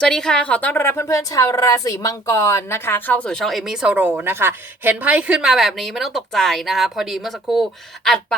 สวัสดีค่ะ ขอต้อนรับเพื่อนๆชาวราศีมังกรนะคะ เข้าสู่ช่องเอมี่โซโรนะคะ เห็นไพ่ขึ้นมาแบบนี้ไม่ต้องตกใจนะคะ พอดีเมื่อสักครู่อัดไป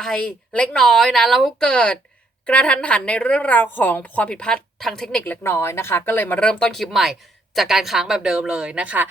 เล็กน้อยนะ แล้วเกิดกระทันหันในเรื่องราวของความผิดพลาดทางเทคนิคเล็กน้อยนะคะ ก็เลยมาเริ่มต้นคลิปใหม่จากการค้างแบบเดิมเลยนะคะ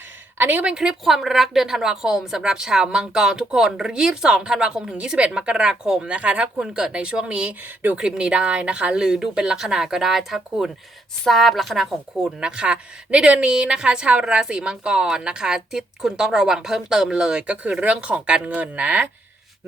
อันนี้ก็เป็นคลิปความรักเดือนธันวาคมสำหรับชาวมังกรทุกคน 22 ธันวาคมถึง 21 มกราคมนะคะ ถ้าคุณเกิดในช่วงนี้ดูคลิปนี้ได้นะคะ หรือดูเป็นลัคนาก็ได้ ถ้าคุณทราบลัคนาของคุณนะคะ ในเดือนนี้นะคะ ชาวราศีมังกรนะคะ ที่คุณต้องระวังเพิ่มเติมเลยก็คือเรื่องของการเงินนะ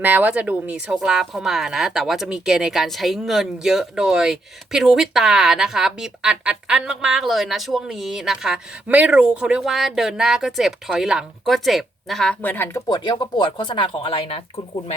แม้ว่าจะดูมีโชคลาภเข้ามานะ แต่ว่าจะมีเกณฑ์ในการใช้เงินเยอะโดยผิดหูผิดตานะคะ บีบอัดอัดอั้นมากๆเลยนะช่วงนี้นะคะ ไม่รู้เขาเรียกว่าเดินหน้าก็เจ็บถอยหลังก็เจ็บนะคะ เหมือนหันก็ปวดเอี้ยวก็ปวดโฆษณาของอะไรนะ คุณคุณไหม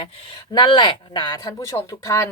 นั่นแหละนะท่านผู้ชมทุกท่าน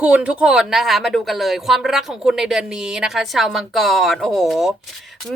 คุณทุกคนนะคะ มาดูกันเลยความรักของคุณในเดือนนี้นะคะ ชาวมังกรโอ้โห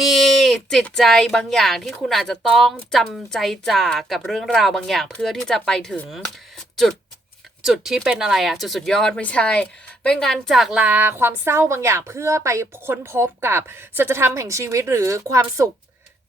มีจิตใจบางอย่างที่คุณอาจจะต้องจำใจจากกับเรื่องราวบางอย่างเพื่อที่จะไปถึง จุดจุดที่เป็นอะไรอะจุดสุดยอดไม่ใช่ เป็นการจากลาความเศร้าบางอย่างเพื่อไปค้นพบกับสัจธรรมแห่งชีวิตหรือความสุข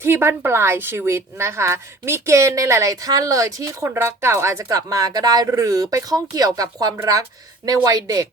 ที่บั้นปลายชีวิตนะคะ มีเกณฑ์ในหลาย ๆ ท่านเลยที่คนรักเก่าอาจจะกลับมาก็ได้ หรือไปข้องเกี่ยวกับความรักในวัยเด็ก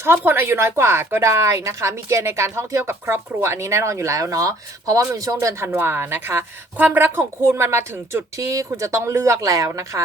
ชอบคนอายุน้อยกว่าก็ได้นะคะ มีเกณฑ์ในการท่องเที่ยวกับครอบครัวอันนี้แน่นอนอยู่แล้วเนาะเพราะว่ามันเป็นช่วงเดือนธันวานะคะ ความรักของคุณมันมาถึงจุดที่คุณจะต้องเลือกแล้วนะคะ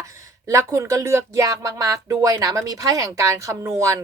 และคุณก็เลือกยากมาก ๆ ด้วยนะ มันมีไพ่แห่งการคำนวณ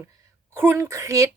ครุ่นคิด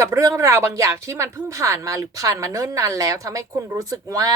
กับเรื่องราวบางอย่างที่มันเพิ่งผ่านมาหรือผ่านมาเนิ่นนานแล้วทำให้คุณรู้สึกว่า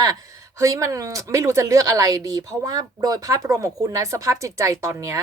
เฮ้ยมันไม่รู้จะเลือกอะไรดี เพราะว่าโดยภาพรวมของคุณนะสภาพจิตใจตอนเนี้ย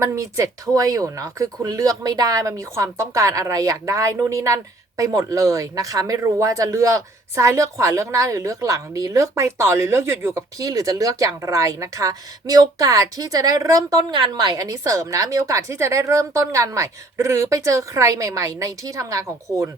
มันมีเจ็ดถ้วยอยู่เนาะคือคุณเลือกไม่ได้มันมีความต้องการอะไรอยากได้ นู่นนี่นั่น ไปหมดเลยนะคะ ไม่รู้ว่าจะเลือกซ้ายเลือกขวาเลือกหน้าหรือเลือกหลังดี เลือกไปต่อหรือเลือกหยุดอยู่กับที่หรือจะเลือกอย่างไรนะคะ มีโอกาสที่จะได้เริ่มต้นงานใหม่ อันนี้เสริมนะ มีโอกาสที่จะได้เริ่มต้นงานใหม่ หรือไปเจอใครใหม่ ๆ ในที่ทำงานของคุณ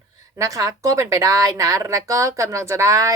นะคะ ก็เป็นไปได้นะ แล้วก็กำลังจะได้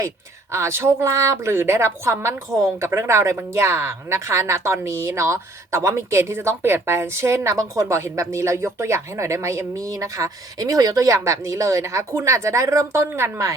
โชคลาภหรือได้รับความมั่นคงกับเรื่องราวอะไรบางอย่างนะคะณตอนนี้เนาะแต่ว่ามีเกณฑ์ที่จะต้องเปลี่ยนแปลงเช่นนะบางคนบอกเห็นแบบนี้แล้วยกตัวอย่างให้หน่อยได้ไหมเอมมี่นะคะเอมมี่ขอยกตัวอย่างแบบนี้เลยนะคะ คุณอาจจะได้เริ่มต้นงานใหม่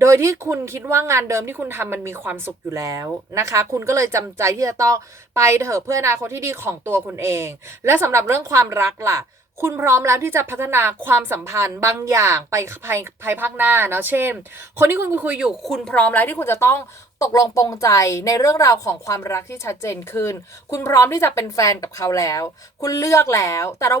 โดยที่คุณคิดว่างานเดิมที่คุณทำมันมีความสุขอยู่แล้วนะคะ คุณก็เลยจำใจที่จะต้องไปเถอะเพื่ออนาคตที่ดีของตัวคุณเอง และสำหรับเรื่องความรักล่ะ คุณพร้อมแล้วที่จะพัฒนาความสัมพันธ์บางอย่างไปภายภายภาคหน้าเนาะเช่น คนที่คุณคุยอยู่คุณพร้อมแล้วที่คุณจะต้องตกลงปรงใจในเรื่องราวของความรักที่ชัดเจนขึ้น คุณพร้อมที่จะเป็นแฟนกับเขาแล้ว คุณเลือกแล้ว แต่ระ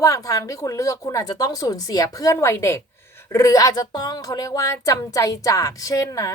หว่างทางที่คุณเลือกคุณอาจจะต้องสูญเสียเพื่อนวัยเด็ก หรืออาจจะต้องเขาเรียกว่าจำใจจากเช่นนะ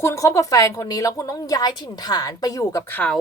คุณคบกับแฟนคนนี้แล้วคุณต้องย้ายถิ่นฐานไปอยู่กับเขา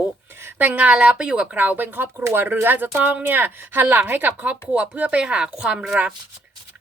แต่งงานแล้วไปอยู่กับเขาเป็นครอบครัว หรืออาจจะต้องเนี่ยหันหลังให้กับครอบครัวเพื่อไปหาความรัก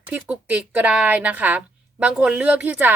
พี่กุ๊กกิ๊กก็ได้นะคะ บางคนเลือกที่จะ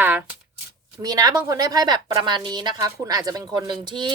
มีนะบางคนได้ไพ่แบบประมาณนี้นะคะ คุณอาจจะเป็นคนหนึ่งที่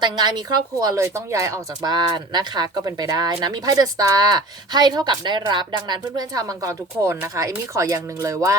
แต่งงานมีครอบครัวเลยต้องย้ายออกจากบ้านนะคะ ก็เป็นไปได้นะ มีไพ่เดอะสตาร์ให้เท่ากับได้รับ ดังนั้นเพื่อนๆชาวมังกรทุกคนนะคะเอมี่ขออย่างหนึ่งเลยว่า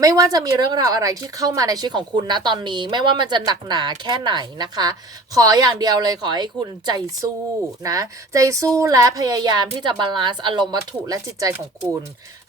ไม่ว่าจะมีเรื่องราวอะไรที่เข้ามาในชีวิตของคุณนะตอนนี้ ไม่ว่ามันจะหนักหนาแค่ไหนนะคะ ขออย่างเดียวเลยขอให้คุณใจสู้นะ ใจสู้และพยายามที่จะบาลานซ์อารมณ์วัตถุและจิตใจของคุณ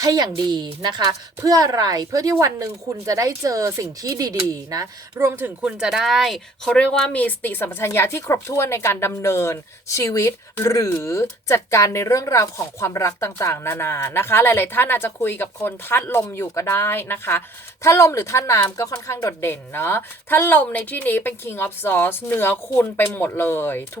ให้อย่างดีนะคะ เพื่ออะไรเพื่อที่วันหนึ่งคุณจะได้เจอสิ่งที่ดีๆนะรวมถึงคุณจะได้เขาเรียกว่ามีสติสัมปชัญญะที่ครบถ้วนในการดำเนินชีวิต หรือจัดการในเรื่องราวของความรักต่างๆ นานานะคะ หลาย ๆ ท่านอาจจะคุยกับคนธาตุลมอยู่ก็ได้นะคะธาตุลมหรือธาตุน้ำก็ค่อนข้างโดดเด่นเนาะธาตุลมในที่นี้เป็น king of swords เหนือคุณไปหมดเลย ทุ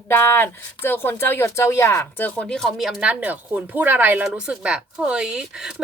กด้าน เจอคนเจ้ายศเจ้าอย่าง เจอคนที่เขามีอำนาจเหนือคุณพูดอะไรแล้วรู้สึกแบบเฮ้ย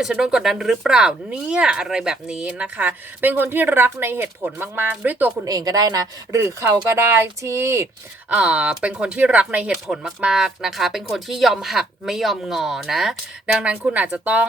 มือนฉันโดนกดดันหรือเปล่าเนี่ยอะไรแบบนี้นะคะ เป็นคนที่รักในเหตุผลมาก ๆ ด้วยตัวคุณเองก็ได้นะ หรือเขาก็ได้ที่เอ่อเป็นคนที่รักในเหตุผลมาก ๆนะคะ เป็นคนที่ยอมหักไม่ยอมงอนะ ดังนั้นคุณอาจจะต้อง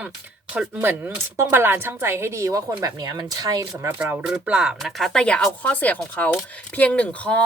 เหมือนต้องบาลานซ์ช่างใจให้ดีว่าคนแบบนี้มันใช่สำหรับเราหรือเปล่านะคะ แต่อย่าเอาข้อเสียของเขาเพียงหนึ่งข้อ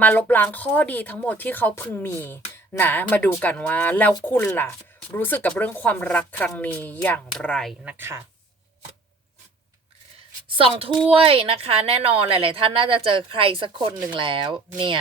มาลบล้างข้อดีทั้งหมดที่เขาพึงมีนะ มาดูกันว่าแล้วคุณล่ะ รู้สึกกับเรื่องความรักครั้งนี้อย่างไรนะคะสองถ้วยนะคะ แน่นอนหลาย ๆ ท่านน่าจะเจอใครสักคนหนึ่งแล้ว เนี่ย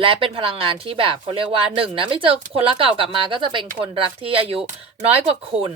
และเป็นพลังงานที่แบบเขาเรียกว่าหนึ่งนะไม่เจอคนรักเก่ากลับมา ก็จะเป็นคนรักที่อายุน้อยกว่าคุณ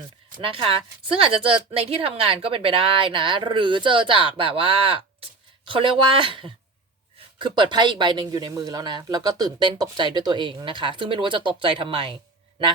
นะคะ ซึ่งอาจจะเจอในที่ทำงานก็เป็นไปได้นะ หรือเจอจากแบบว่าเขาเรียกว่า คือเปิดไพ่อีกใบหนึ่งอยู่ในมือแล้วนะ แล้วก็ตื่นเต้นตกใจด้วยตัวเองนะคะ ซึ่งไม่รู้ว่าจะตกใจทำไมนะ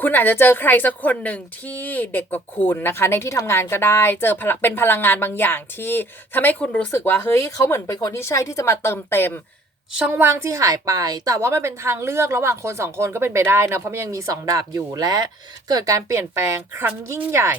คุณอาจจะเจอใครสักคนหนึ่งที่เด็กกว่าคุณนะคะ ในที่ทำงานก็ได้ เจอพลังเป็นพลังงานบางอย่างที่ทำให้คุณรู้สึกว่าเฮ้ยเขาเหมือนเป็นคนที่ใช่ที่จะมาเติมเต็ม ช่องว่างที่หายไป แต่ว่ามันเป็นทางเลือกระหว่างคนสองคนก็เป็นไปได้นะเพราะมันยังมีสองดาบอยู่และ เกิดการเปลี่ยนแปลงครั้งยิ่งใหญ่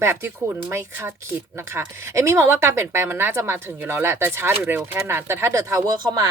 แบบที่คุณไม่คาดคิดนะคะ เอมี่มองว่าการเปลี่ยนแปลงมันน่าจะมาถึงอยู่แล้วแหละแต่ช้าหรือเร็วแค่นั้น แต่ถ้าเดอะทาวเวอร์เข้ามา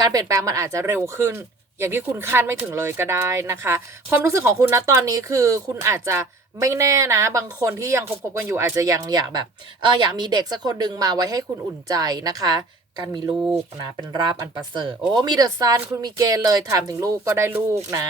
การเปลี่ยนแปลงมันอาจจะเร็วขึ้น อย่างที่คุณคาดไม่ถึงเลยก็ได้นะคะ ความรู้สึกของคุณนะตอนนี้คือคุณอาจจะไม่แน่นะ บางคนที่ยังคบๆกันอยู่อาจจะยังอยากแบบเอออยากมีเด็กสักคนดึงมาไว้ให้คุณอุ่นใจนะคะ การมีลูกนะ เป็นราบอันประเสริฐโอ้มีเดอะซันคุณมีเกณฑ์เลยถามถึงลูกก็ได้ลูกนะ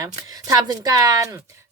ถามถึงการ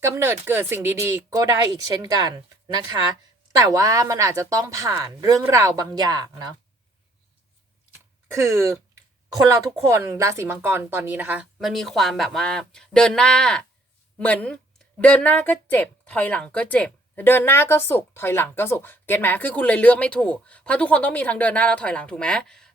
กำเนิดเกิดสิ่งดีๆ ก็ได้อีกเช่นกันนะคะ แต่ว่ามันอาจจะต้องผ่านเรื่องราวบางอย่างนะคือ คนเราทุกคนราศีมังกรตอนนี้นะคะ มันมีความแบบว่า เดินหน้าเหมือนเดินหน้าก็เจ็บ ถอยหลังก็เจ็บ เดินหน้าก็สุขถอยหลังก็สุขเก็ตไหมคือคุณเลยเลือกไม่ถูก เพราะทุกคนต้องมีทั้งเดินหน้าและถอยหลังถูกไหม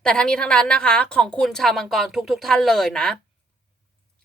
แต่ทั้งนี้ทั้งนั้นนะคะ ของคุณชาวมังกรทุกๆทท่านเลยนะ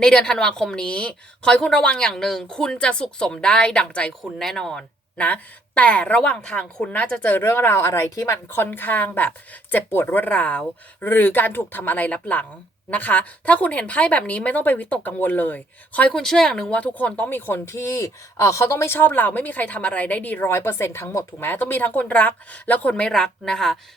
ในเดือนธันวาคมนี้ ขอให้คุณระวังอย่างหนึ่ง คุณจะสุขสมได้ดั่งใจคุณแน่นอนนะ แต่ระหว่างทางคุณน่าจะเจอเรื่องราวอะไรที่มันค่อนข้างแบบเจ็บปวดรวดร้าว หรือการถูกทำอะไรลับหลังนะคะ ถ้าคุณเห็นไพ่แบบนี้ไม่ต้องไปวิตกกังวลเลยขอให้คุณเชื่ออย่างหนึ่งว่าทุกคนต้องมีคนที่เเขาต้องไม่ชอบเราไม่มีใครทำอะไรได้ดีร้อยเปอร์เซ็นทั้งหมดถูกไหมต้องมีทั้งคนรักและคนไม่รักนะคะ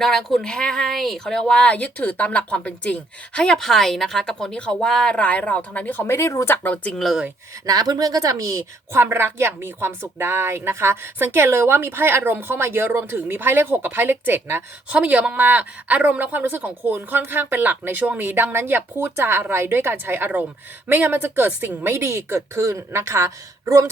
ดังนั้นคุณแค่ให้เขาเรียกว่ายึดถือตามหลักความเป็นจริง ให้อภัยนะคะ กับคนที่เขาว่าร้ายเราทั้งนั้นที่เขาไม่ได้รู้จักเราจริงเลยนะเพื่อนๆก็จะมีความรักอย่างมีความสุขได้นะคะ สังเกตเลยว่ามีไพ่อารมณ์เข้ามาเยอะรวมถึงมีไพ่เลขหกกับไพ่เลขเจ็ดนะเข้ามาเยอะมากๆ อารมณ์และความรู้สึกของคุณค่อนข้างเป็นหลักในช่วงนี้ดังนั้นอย่าพูดจาอะไรด้วยการใช้อารมณ์ ไม่งั้นมันจะเกิดสิ่งไม่ดีเกิดขึ้นนะคะ รวม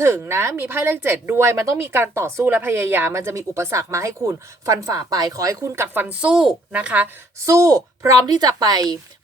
ถึงนะมีไพ่เลขเจ็ดด้วย มันต้องมีการต่อสู้และพยายาม มันจะมีอุปสรรคมาให้คุณฟันฝ่าไป ขอให้คุณกัดฟันสู้นะคะ สู้พร้อมที่จะไป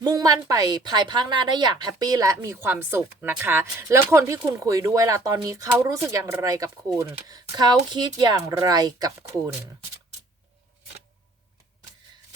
มุ่งมั่นไปภายภาคหน้าได้อย่างแฮปปี้และมีความสุขนะคะ แล้วคนที่คุณคุยด้วยล่ะตอนนี้เขารู้สึกอย่างไรกับคุณ เขาคิดอย่างไรกับคุณ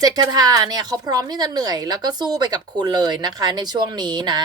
เจ็ดคาถาเนี่ยเขาพร้อมที่จะเหนื่อย แล้วก็สู้ไปกับคุณเลยนะคะ ในช่วงนี้นะ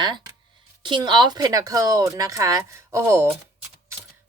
King of Pentacle นะคะ โอ้โห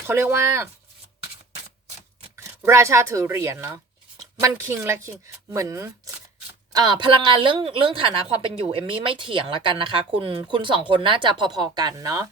เขาเรียกว่า ราชาถือเหรียญเนาะมันคิงและคิงเหมือนอพลังงานเรื่องเรื่องฐานะความเป็นอยู่เอมมี่ไม่เถียงละกันนะคะ คุณคุณสองคนน่าจะพอๆกันเนาะ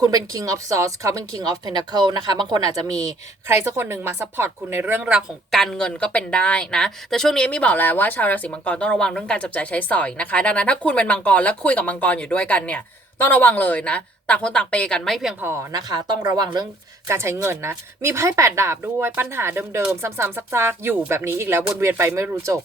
คุณเป็น King of Swords เขาเป็น King of Pentacle นะคะ บางคนอาจจะมีใครสักคนหนึ่งมาซัพพอร์ตคุณในเรื่องราวของการเงินก็เป็นได้นะ แต่ช่วงนี้มีบอกแล้วว่าชาวราศีมังกรต้องระวังเรื่องการจับจ่ายใช้สอยนะคะ ดังนั้นถ้าคุณเป็นมังกรและคุยกับมังกรอยู่ด้วยกันเนี่ยต้องระวังเลยนะ ต่างคนต่างเปย์กันไม่เพียงพอนะคะ ต้องระวังเรื่องการใช้เงินนะ มีไพ่แปดดาบด้วยปัญหาเดิมๆ ซ้ำๆซักๆอยู่แบบนี้อีกแล้ววนเวียนไปไม่รู้จบ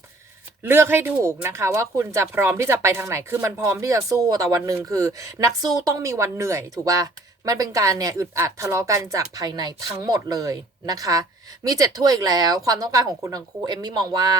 เลือกให้ถูกนะคะ ว่าคุณจะพร้อมที่จะไปทางไหนคือมันพร้อมที่จะสู้แต่วันหนึ่งคือ นักสู้ต้องมีวันเหนื่อยถูกป่ะมันเป็นการเนี่ยอึดอัดทะเลาะกันจากภายในทั้งหมดเลยนะคะ มีเจ็ดถ้วยอีกแล้ว ความต้องการของคุณทั้งคู่เอมมี่มองว่า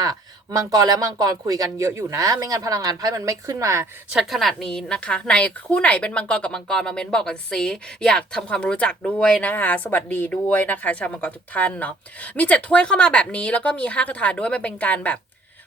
มังกรและมังกรคุยกันเยอะอยู่นะ ไม่งั้นพลังงานไพ่มันไม่ขึ้นมา ชัดขนาดนี้นะคะในคู่ไหนเป็นมังกรกับมังกรมาเม้นบอกกันซิอยากทำความรู้จักด้วยนะคะ สวัสดีด้วยนะคะ ชาวมังกรทุกท่านเนาะมีเจ็ดถ้วยเข้ามาแบบนี้แล้วก็มีห้าคาถาด้วยมันเป็นการแบบ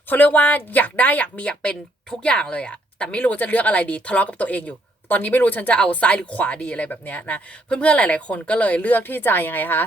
เขาเรียกว่าอยากได้อยากมีอยากเป็นทุกอย่างเลยอะแต่ไม่รู้จะเลือกอะไรดีทะเลาะกับตัวเองอยู่ ตอนนี้ไม่รู้ฉันจะเอาซ้ายหรือขวาดีอะไรแบบเนี้ยนะเพื่อนๆหลาย ๆ คนก็เลยเลือกที่จะยังไงคะ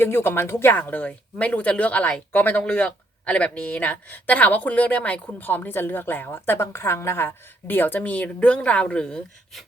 ยังอยู่กับมันทุกอย่างเลย ไม่รู้จะเลือกอะไร ก็ไม่ต้องเลือกอะไรแบบนี้นะ แต่ถามว่าคุณเลือกได้ไหมคุณพร้อมที่จะเลือกแล้วแต่บางครั้งนะคะ เดี๋ยวจะมีเรื่องราวหรือ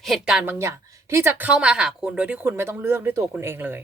เหตุการณ์บางอย่าง ที่จะเข้ามาหาคุณโดยที่คุณไม่ต้องเลือกด้วยตัวคุณเองเลย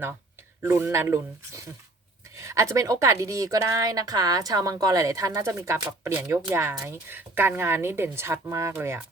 เนาะลุ้นนะลุ้น อาจจะเป็นโอกาสดีๆก็ได้นะคะ ชาวมังกรหลายๆท่านน่าจะมีการปรับเปลี่ยนโยกย้าย การงานนี่เด่นชัดมากเลยอะ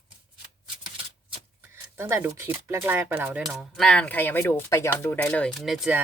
ตั้งแต่ดูคลิปแรก ๆ ไปแล้วด้วยเนาะนานใครยังไม่ดูไปย้อนดูได้เลยนะจ๊ะ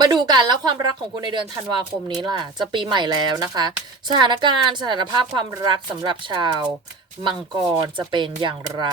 มาดูกันแล้วความรักของคุณในเดือนธันวาคมนี้ล่ะ จะปีใหม่แล้วนะคะ สถานการณ์สถานภาพความรักสำหรับชาว มังกรจะเป็นอย่างไร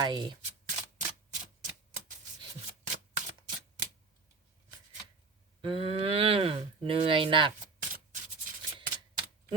อืมเหนื่อยหนัก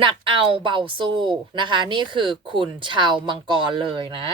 หนักเอาเบาสู้นะคะ นี่คือคุณชาวมังกรเลยนะ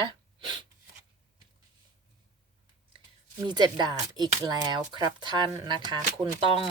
มีเจ็ดดาบอีกแล้วครับท่านนะคะ คุณต้อง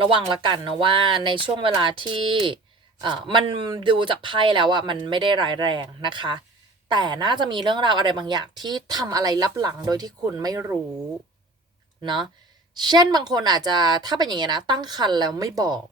ระวังละกันนะว่าในช่วงเวลาที่เอ่อมันดูจากไพ่แล้วอะมันไม่ได้ร้ายแรงนะคะ แต่น่าจะมีเรื่องราวอะไรบางอย่างที่ทำอะไรลับหลังโดยที่คุณไม่รู้ เนาะ เช่นบางคนอาจจะถ้าเป็นอย่างเงี้ยนะ ตั้งครรภ์แล้วไม่บอก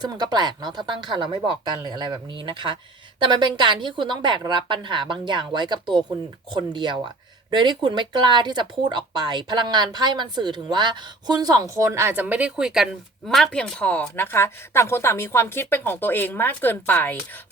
ซึ่งมันก็แปลกเนาะถ้าตั้งครรภ์แล้วไม่บอกกันหรืออะไรแบบนี้นะคะ แต่มันเป็นการที่คุณต้องแบกรับปัญหาบางอย่างไว้กับตัวคุณคนเดียวอะ โดยที่คุณไม่กล้าที่จะพูดออกไป พลังงานไพ่มันสื่อถึงว่า คุณสองคนอาจจะไม่ได้คุยกันมากเพียงพอนะคะ ต่างคนต่างมีความคิดเป็นของตัวเองมากเกินไป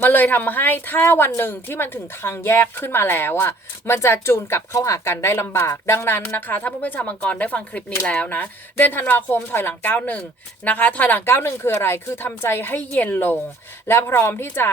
มันเลยทำให้ถ้าวันหนึ่งที่มันถึงทางแยกขึ้นมาแล้วอะมันจะจูนกลับเข้าหากันได้ลำบาก ดังนั้นนะคะ ถ้าเพื่อนๆชาวมังกรได้ฟังคลิปนี้แล้วนะเดือนธันวาคมถอยหลัง 91 นะคะ ถอยหลัง 91 คืออะไรคือทำใจให้เย็นลง และพร้อมที่จะ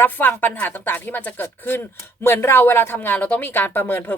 รับฟังปัญหาต่างๆ ที่มันจะเกิดขึ้น เหมือนเราเวลาทำงานเราต้องมีการประเมินเ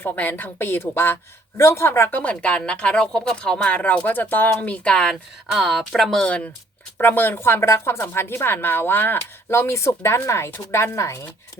ทั้งปีถูกปะเรื่องความรักก็เหมือนกันนะคะ เราคบกับเขามาเราก็จะต้องมีการประเมินประเมินความรักความสัมพันธ์ที่ผ่านมาว่า เรามีสุขด้านไหนทุกด้านไหน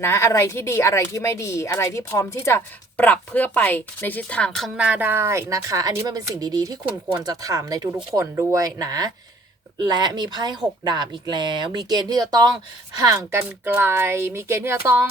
นะอะไรที่ดีอะไรที่ไม่ดี อะไรที่พร้อมที่จะปรับเพื่อไปในทิศทางข้างหน้าได้นะคะ อันนี้มันเป็นสิ่งดีๆ ที่คุณควรจะทำในทุกๆคนด้วยนะ และมีไพ่หกดาบอีกแล้ว มีเกณฑ์ที่จะต้องห่างกันไกล มีเกณฑ์ที่จะต้อง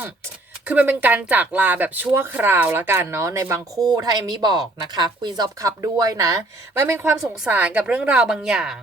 คือมันเป็นการจากลาแบบชั่วคราวละกันเนาะในบางคู่ถ้าเอมี่บอกนะคะ Queen of Cup ด้วยนะมันเป็นความสงสารกับเรื่องราวบางอย่าง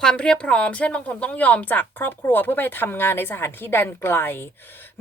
ความเพียบพร้อม เช่นบางคนต้องยอมจากครอบครัวเพื่อไปทำงานในสถานที่แดนไกล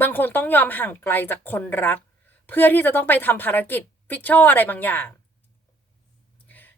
บางคนต้องยอมห่างไกลจากคนรัก เพื่อที่จะต้องไปทำภารกิจฟิชชออะไรบางอย่าง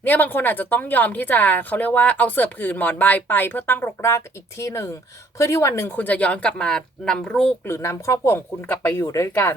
เนี่ยบางคนอาจจะต้องยอมที่จะเขาเรียกว่าเอาเสื่อผืนหมอนใบไป เพื่อตั้งรกรากอีกที่หนึ่งเพื่อที่วันหนึ่งคุณจะย้อนกลับมานำลูกหรือนำครอบครัวของคุณกลับไปอยู่ด้วยกัน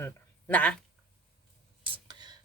นะ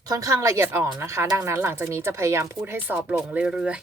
ค่อนข้างละเอียดอ่อนนะคะ ดังนั้นหลังจากนี้จะพยายามพูดให้ซอฟลงเรื่อย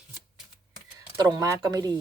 ๆ ตรงมากก็ไม่ดี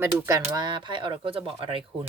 มาดูกันว่าไพ่ Oracle จะบอกอะไรคุณ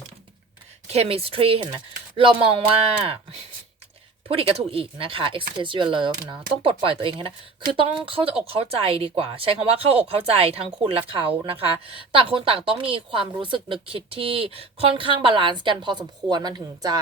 chemistry เห็นไหมเรามองว่าพูดอีกก็ถูกอีกนะคะ express your love เนาะต้องปลดปล่อยตัวเองให้นะ คือต้องเข้าอกเข้าใจดีกว่า ใช้คำว่าเข้าอกเข้าใจทั้งคุณและเขานะคะ ต่างคนต่างต้องมีความรู้สึกนึกคิดที่ค่อนข้างบาลานซ์กันพอสมควรมันถึงจะ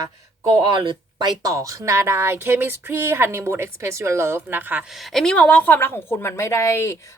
go on หรือไปต่อข้างหน้าได้ chemistry honeymoon express your love นะคะ เอมี่มองว่าความรักของคุณมันไม่ได้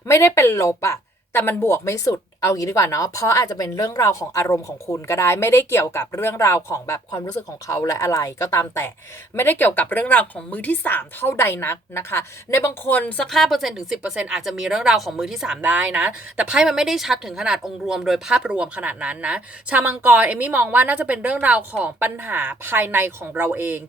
ไม่ได้เป็นลบอะแต่มันบวกไม่สุด เอางี้ดีกว่าเนาะเพราะอาจจะเป็นเรื่องราวของอารมณ์ของคุณก็ได้ ไม่ได้เกี่ยวกับเรื่องราวของแบบความรู้สึกของเขาและอะไรก็ตามแต่ ไม่ได้เกี่ยวกับเรื่องราวของมือที่ 3 เท่าใดนักนะคะ ในบางคนสัก5%ถึง10%อร์เซ็นอาจจะมีเรื่องราวของมือที่ 3 ได้นะ แต่ไพ่มันไม่ได้ชัดถึงขนาดองค์รวมโดยภาพรวมขนาดนั้นนะชาวมังกรเอมี่มองว่าน่าจะเป็นเรื่องราวของปัญหาภายในของเราเอง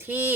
ที่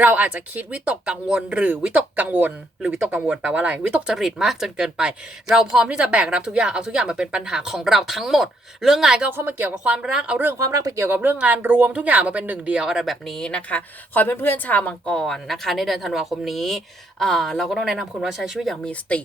เราอาจจะคิดวิตกกังวล หรือวิตกกังวล หรือวิตกกังวลแปลว่าอะไรวิตกจริตมากจนเกินไป เราพร้อมที่จะแบกรับทุกอย่างเอาทุกอย่างมาเป็นปัญหาของเราทั้งหมด เรื่องงานก็เข้ามาเกี่ยวกับความรัก เอาเรื่องความรักไปเกี่ยวกับเรื่องงานรวมทุกอย่างมาเป็นหนึ่งเดียวอะไรแบบนี้นะคะ ขอให้เพื่อนๆชาวมังกรนะคะ ในเดือนธันวาคมนี้เราก็ต้องแนะนำคุณว่าใช้ชีวิตอย่างมีสติ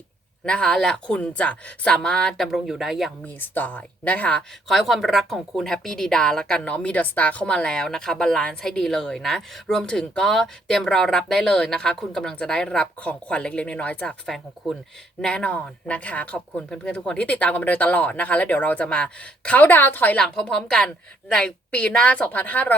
นะคะ และคุณจะสามารถดำรงอยู่ได้อย่างมีสไตล์นะคะ ขอให้ความรักของคุณแฮปปี้ดีดาละกันเนาะมีเดอะสตาร์เข้ามาแล้วนะคะบาลานซ์ให้ดีเลยนะ รวมถึงก็เตรียมรอรับได้เลยนะคะ คุณกำลังจะได้รับของขวัญเล็กๆน้อยๆจากแฟนของคุณแน่นอนนะคะ ขอบคุณเพื่อนๆทุกคนที่ติดตามกันมาโดยตลอดนะคะ แล้วเดี๋ยวเราจะมาเขาดาวถอยหลังพร้อม ๆ กันในปีหน้า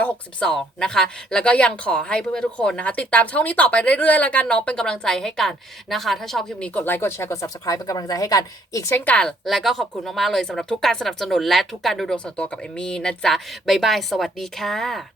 2562 นะคะ แล้วก็ยังขอให้เพื่อนๆทุกคนนะคะ ติดตามช่องนี้ต่อไปเรื่อยๆ แล้วกันเนาะเป็นกำลังใจให้กันนะคะ ถ้าชอบคลิปนี้กดไลค์กดแชร์กด subscribe เป็นกำลังใจให้กันอีกเช่นกัน และก็ขอบคุณมาก ๆ เลยสำหรับทุกการสนับสนุนและทุกการดูดวงส่วนตัวกับเอมมี่นะจ๊ะบ๊ายบายสวัสดีค่ะ